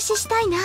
ししたいな。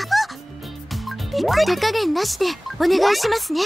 手加減なしでお願いしますね。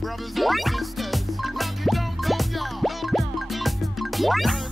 Brothers and sisters, knock it, down, don't go, y'all.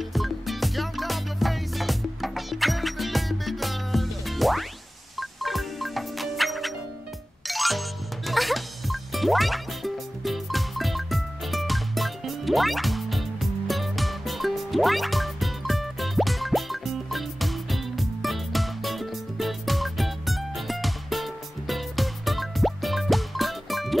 プ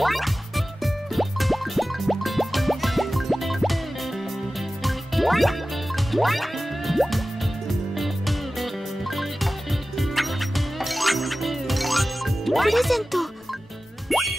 レゼント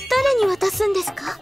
誰に渡すんですか？は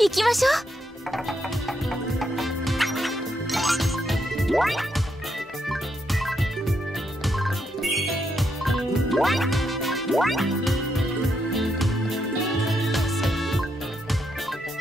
い行きましょう。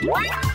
What?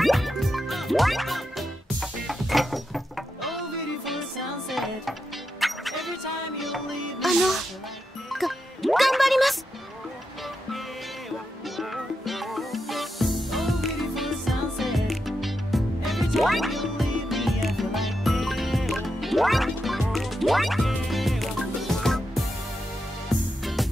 イ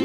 一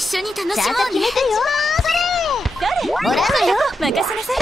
緒に楽しもうね。決めてよもらうわよ任せなさい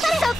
そこ。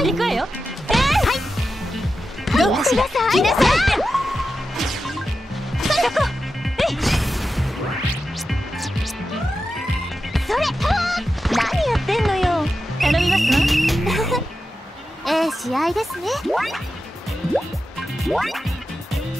はい。行くわよ。えー、はいどうかしら？来なさ試合ですね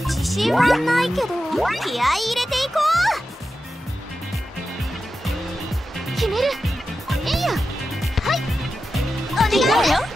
自信はないけど気合い入れていこう。決める。いいや。はい。お願いよ。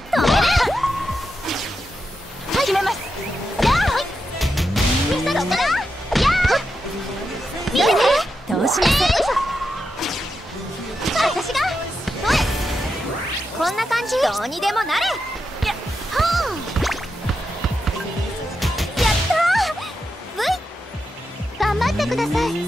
ください。えい。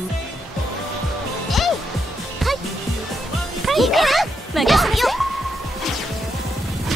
はい。い。くよ任せよ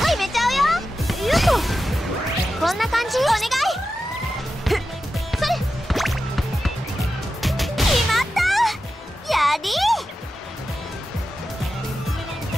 はいめちゃうよ。よっとこんな感じ？お願い。それ決まった。やり。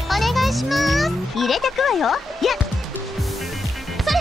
お願いします。入れてくわよ。や。それ。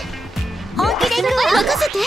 本気でくわ任せて。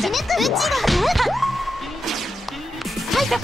ち抜くう。ちがはいそこ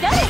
誰は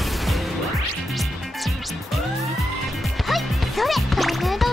いそれダメだ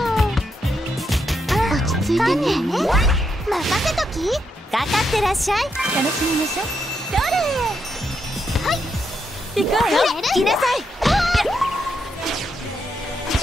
落ち着いてねね任せときかかってらっしゃい楽しみましょうどれはい行くわよ。来なさい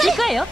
行くわよ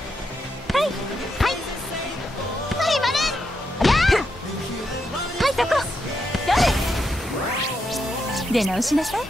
出直しなさい。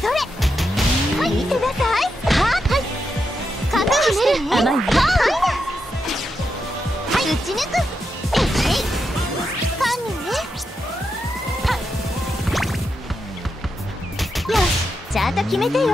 それ。はい見てなさい。ははい。覚悟してね甘い。わはい。打ち抜く。えい。えい。堪忍ねよしちゃんと決めてよ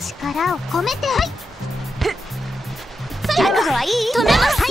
力を込めてはい。覚悟はい。い。止めますはい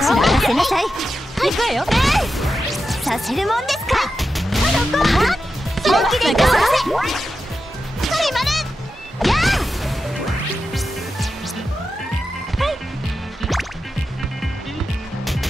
ください任せて決めるわはあはい。それはいあほらせなさい行くわよ。させるもんですか？そこは本気で行くわあそれまるや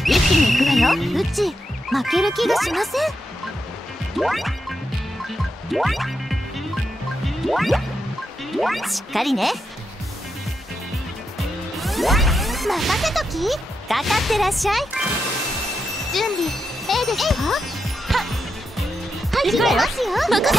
一気に行くわよ。うち負ける気がしません。しっかりね。任せときかかってらっしゃい。準備 A ですかはい。行くわよますよ任せて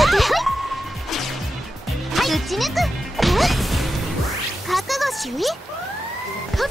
はい。打ち抜く覚悟しふっ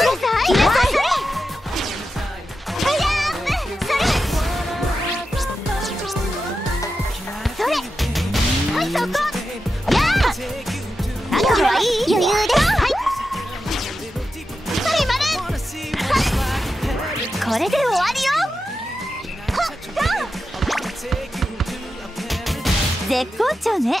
ね。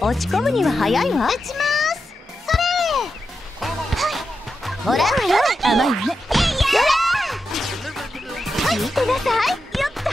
落ち込むには早いわ。打ちます。それ。もらうわよ。甘いわね。聞いてなさい。よっと。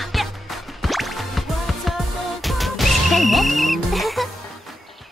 しっかりね。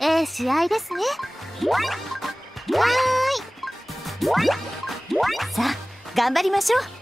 ええ試合ですね。はさあ頑張りましょう。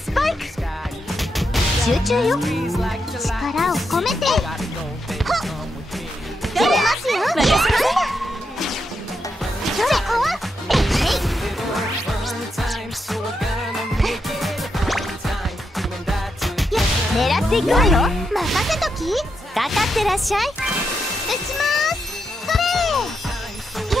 狙っていくわよ。任せとき。かかってらっしゃい。打ちますそれいや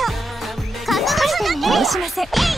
覚悟してね許しませんはいい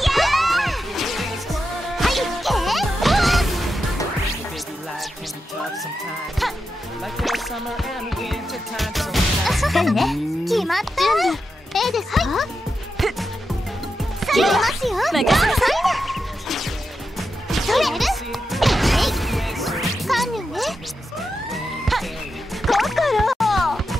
しっかりね。決まったええですかはいさあいきますよ任せなさいそれ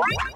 What?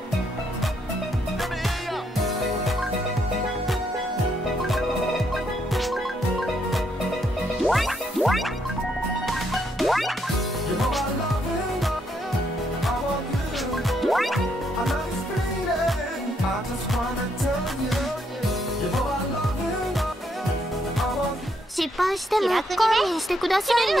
敗しても勘弁してくださいね。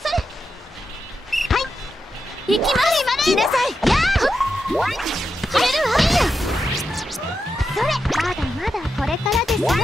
それはい。行きます。来なさいやー決めるわ。それまだまだこれからですよ。テ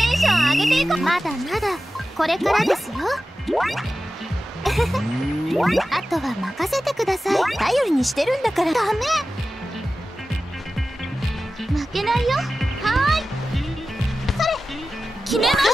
ンション上げていこう。まだまだこれからですよ。あとは任せてください。頼りにしてるんだから。ダメ。負けないよ決めます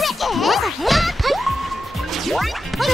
はい。こ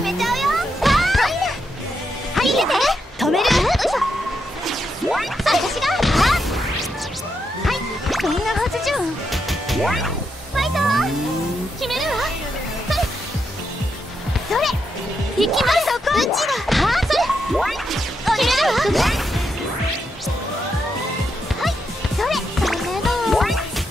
めちゃうよはい。はい。てる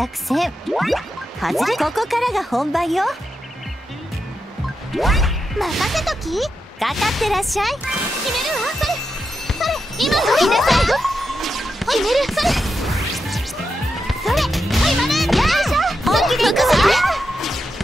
作戦。外れここからが本番よ。任せとき。かかってらっしゃい。決めるわ。それ。それ。今それなさい。決める。それ。それ。はいまるよいしょ。本気でいくぞ。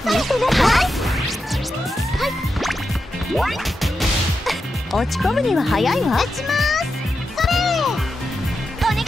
見てなさい。落ち込むには早いわ。打ちます。それ。お願い。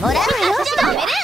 もらうわよ。止める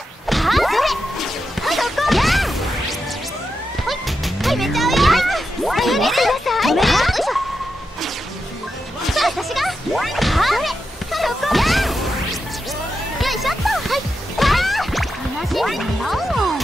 話にならんわ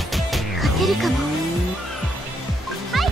勝てるかも。はい。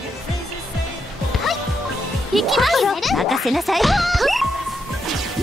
はい。行きますよ任せなさい。お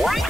願い。よ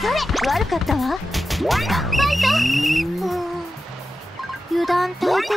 それ悪かったわファイト油断大敵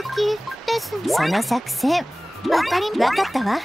ですねその作戦わかり分かったわ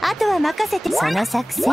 あとは任せてその作戦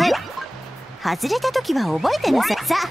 外れた時は覚えてなさい。さあ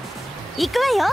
行くわよ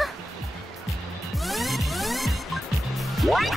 はい。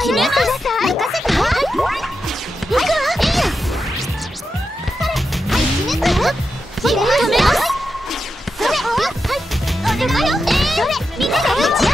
決めてください。任せてはい。行くわい。い。よそれはい。決めてよ決めますそれはい。お願い。よえーそれみんなで打ちよ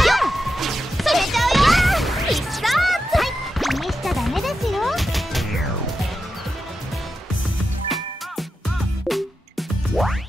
それちゃうよ必殺はい。気にしちゃダメですよはい。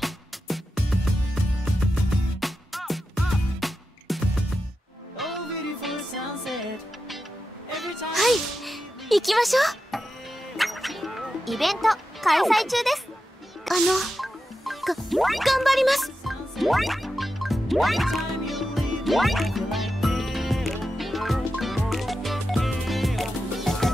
行きましょう。イベント開催中です。あのが頑張ります。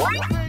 Can't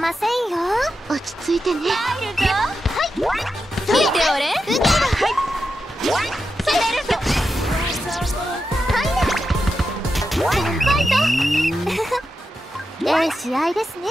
ませんよ。落ち着いてね。はい。見ておれ。うちがはい。決めるぞはい。だファイトええ試合ですね。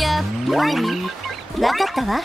やっぱり。分かったわ。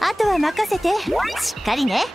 あとは任せて。しっかりね。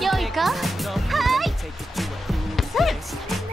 良いか。はい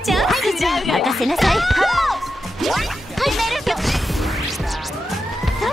チャンスじゃ任せなさい。決めるぞそれ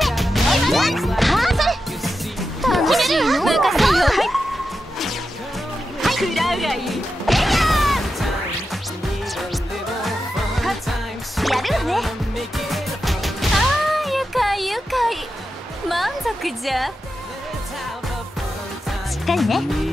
今ねはあそれ楽しい。の任せよはい。食らうがい。い。やるわねああ愉快愉快満足じゃしっかりね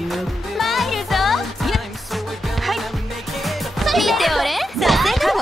見ておれ。させかも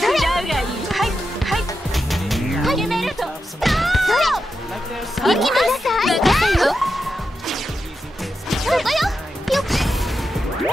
食らうがい。い。はい。はい。決めるぞそれ行行きなさい。任せよそこよよっは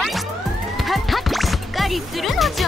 はしっかりするのじゃ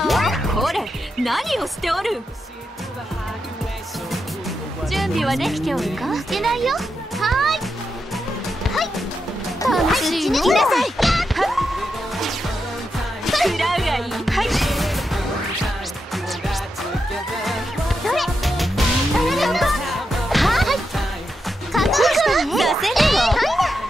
これ何をしておる準備はできておるかしてない。よはーい。はい。楽しい。なさい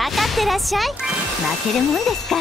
かかってらっしゃい。負けるもんですか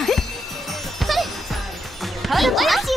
それ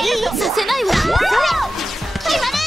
いいさせないわ。それ決まれ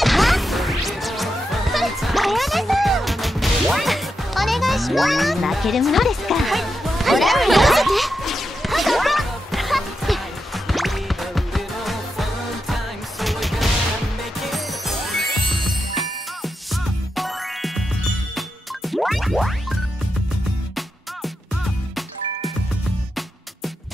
あやねさんお願いします。負けるものですかはい。任せて。はい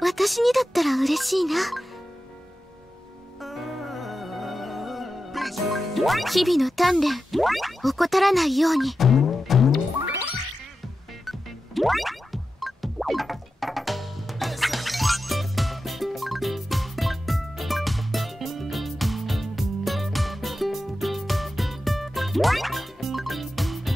私にだったら嬉しいな。日々の鍛錬怠らないように。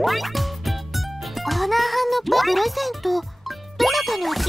オーナーハンのプレゼント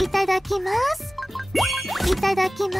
いただきます。いただきま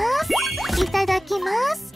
す。いただきます。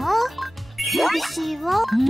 ああ寂しいわ。うん。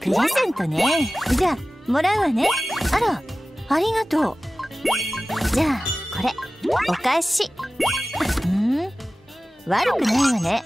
プレゼントね。じゃあもらうわね。あらありがとう。じゃあこれお返し。うん。悪くないわね。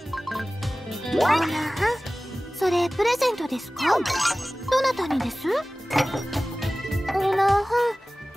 オーナーハンそれプレゼントですか？どなたにです？オーナーハン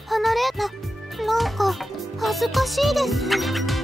離れ。ななんか恥ずかしいです。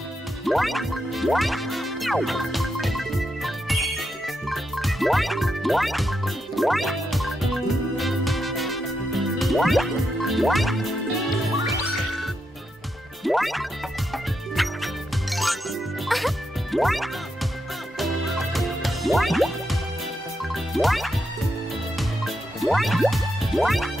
What?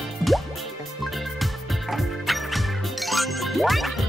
What?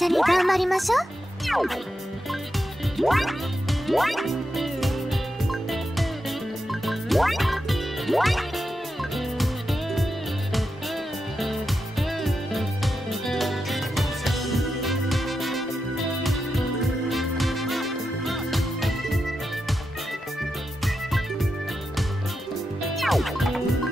緒に頑張りましょう。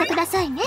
してくださいね。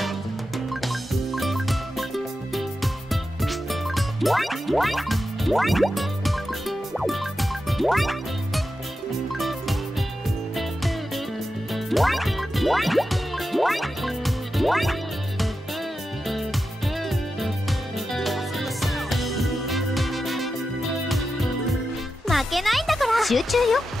負けないんだから。集中よ。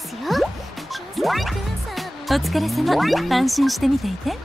ですよ。お疲れ様。安心して見ていて。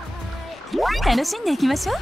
楽しんでいきましょう。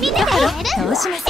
見ててどうしませ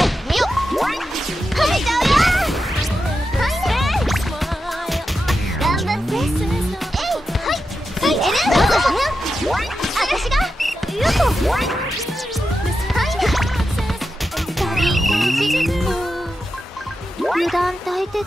断大敵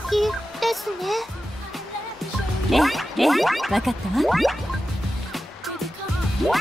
ですね。ええええ分かったわ。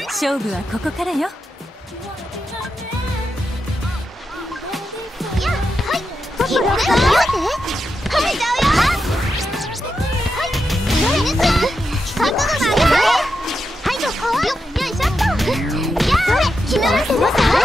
勝負はここからよ。はい。はい。は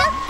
い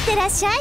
ってらっしゃい。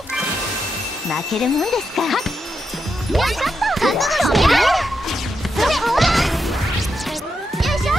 負けるもんですか。よいしょっと覚悟しそれよいしょ。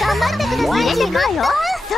頑張ってください。応援してくわよ。そ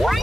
れ。はい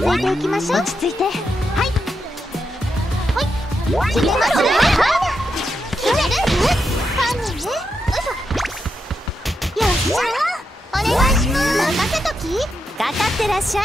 ち着いていきましょう。落ち着いて。はい。はい。決めますはい決める。ファンにねよいしょよしじゃあお願いします任せときかかってらっしゃい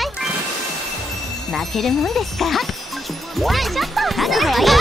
負ける。もんですかよいしょっと後ではいいよ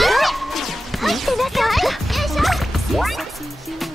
はいてくださいよいしょ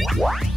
オ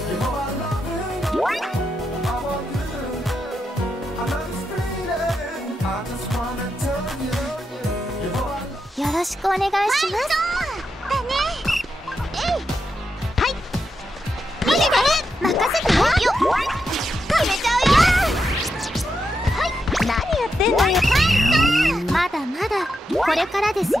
れからですよ。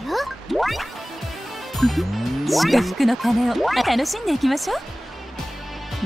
祝福の鐘を楽しんでいきましょう。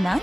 何？はい。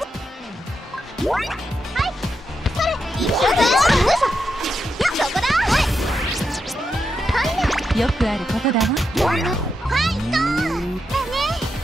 それ。いよいしょよそこだ。はい。よくあることだわ。はい。とだね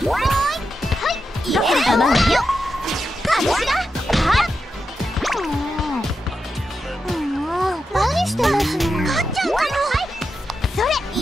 はいはい。入れるよ私がはうん。うん。何してますの？勝っちゃうかも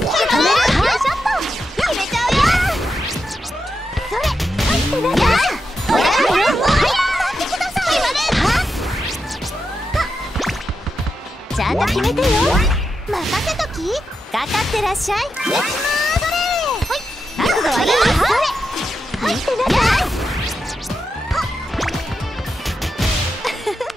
はいそれいけるよいしょっと決めちゃうよそれ入ってないほらほらはい待ってくださいちゃんと決めてよ任せときかかってらっしゃいやちまーそれはい覚悟はいいそれ入ってなさ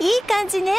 いいい感じね。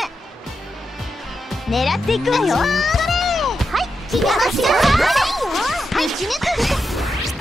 狙っていくわよ。はい決めましたはいよいしょよいし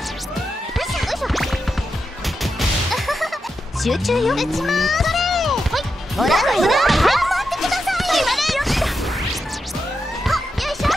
ょ集中よ打ちまーそれはいほらほらはい待ってくださいよしあよいしょ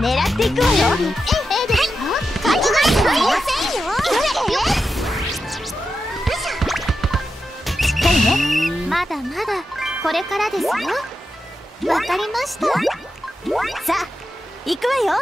狙っていくわよええですか勝ちますよせんよそれよしっかりねまだまだこれからですよ。わかりました。さあ行くわよ。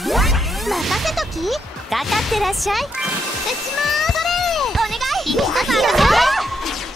任せとき。かかってらっしゃい。打ちまーそれ。お願い。行きますよ。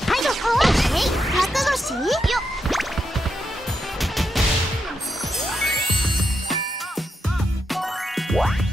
はいどこ？えい覚悟しよっ。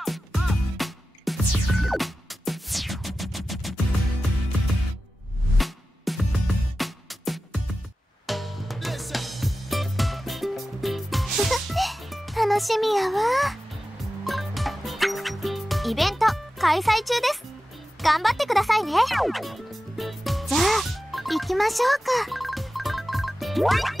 うか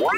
お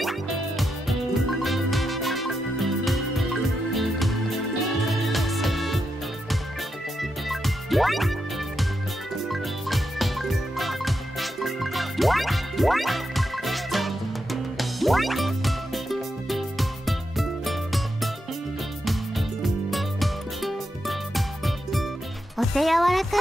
手柔らか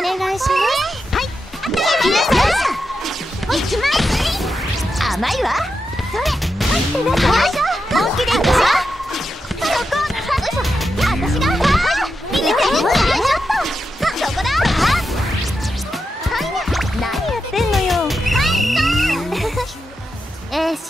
にお願いします。はい。行きます。甘いわ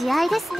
試合ですね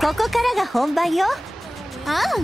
ここからが本番ようんはい。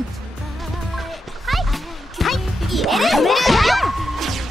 はい。入れる止めるよ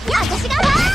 私が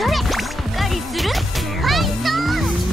それしっかりするはいそう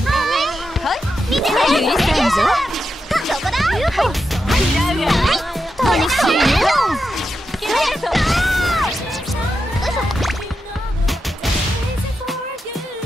はいはい見てて許さんぞそこだはいはい楽しいねよいしょ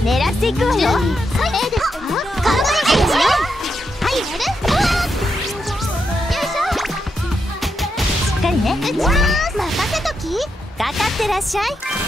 狙っていくわよはい、ええですか。考えてよ。はい、やる。よいしょ。しっかりね打ちます。任せとき。かかってらっしゃい。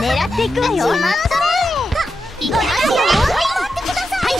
狙ってい。くわよ打ちます。それ。い。きます。はい、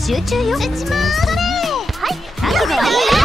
集中よ打ちます。それ。はい。覚悟はい。い。はい、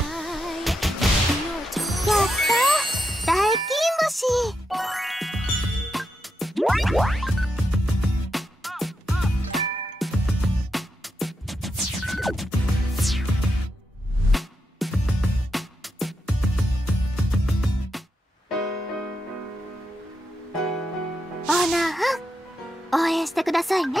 応援してくださいね。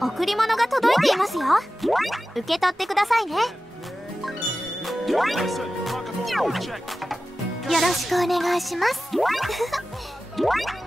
贈り物が届いていますよ。受け取ってくださいね。よ.ろしくお願いします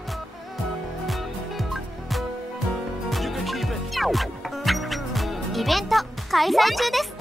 イベント開催中です。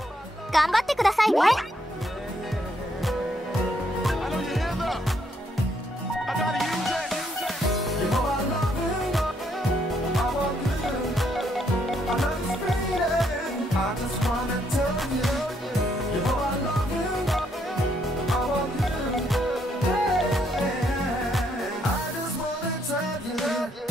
頑張ってくださいね。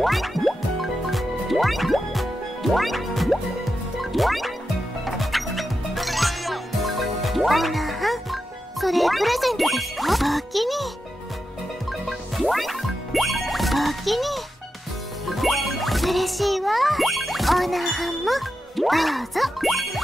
それプレゼントです。かおおきにおおきに嬉しいわ。オーナーはんもどうぞ。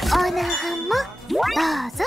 オーナーはんもどうぞ。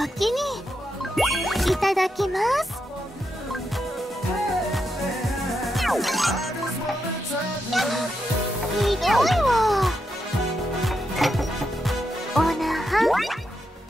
おおきにいただきます。ひどいわオーナーは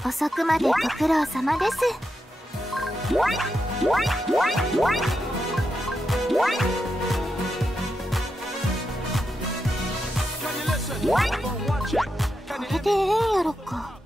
ん遅くまでご苦労様ですこれでええんやろか.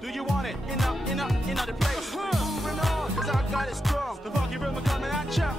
Do you want it? In the, in the, in the place. Moving on, cause I got it strong. The funky rhythm coming at ya.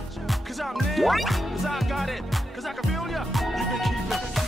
Cause I'm near, cause I got it. Cause I can feel ya. You can keep it.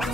Keep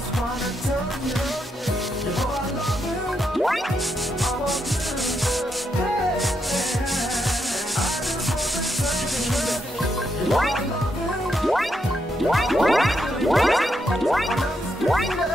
What?